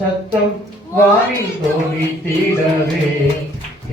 சத்தம் வானில் தோழி தீரவே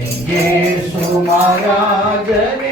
எங்கே சுமாராஜனே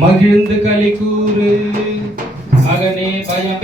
மகிழ்ந்து களி கூறு. மகனே பயம்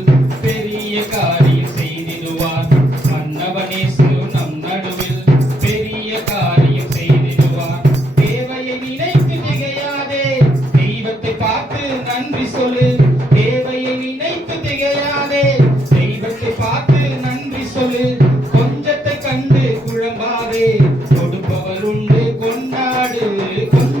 Thank you.